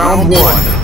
Round one.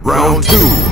Round two.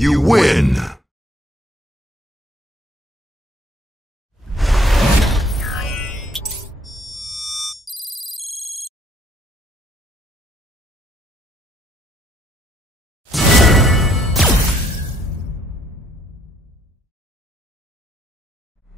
You win!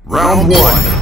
Round one.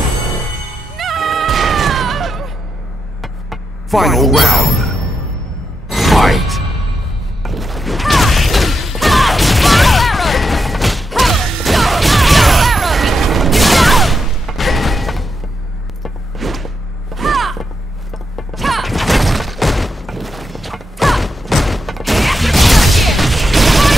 Final round. Fight!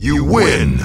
You win!